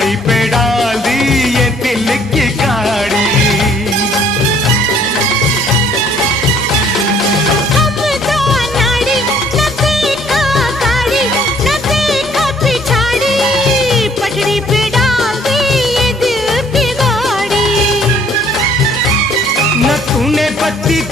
गाड़ी। पे डाल दी ये दिल की गाड़ी। तो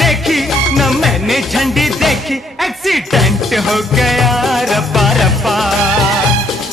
देखी न मैंने झंडी देखी। एक्सीडेंट हो गया रब्बा रब्बा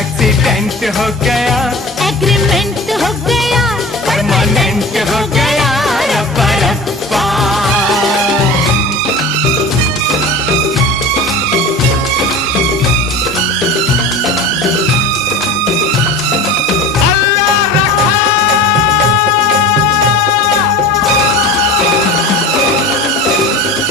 एक्सीडेंट हो गया परमानेंट हो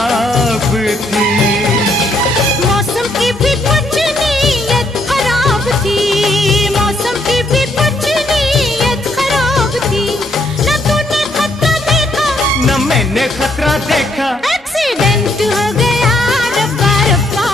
बेनकाब थी मौसम की भी कुछ नीयत खराब थी। मौसम की भी कुछ नीयत खराब थी। न तूने खतरा देखा। न मैंने खतरा देखा। एक्सीडेंट हो गया रब्बा रब्बा।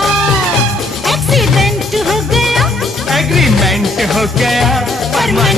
एक्सीडेंट हो गया। एग्रीमेंट हो गया। परमानेंट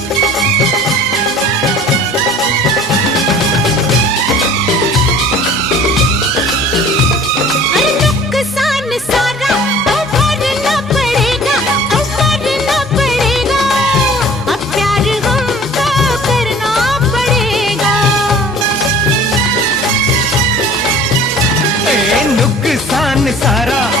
नुकसान सारा।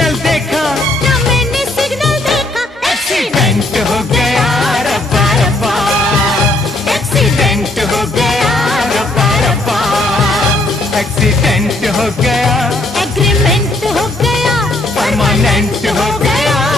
सिग्नल देखा। ना मैंने सिग्नल देखा। एक्सीडेंट हो गया रब्बा रब्बा। एक्सीडेंट हो गया रब्बा रब्बा। एक्सीडेंट हो गया। एग्रीमेंट हो गया। परमानेंट हो गया।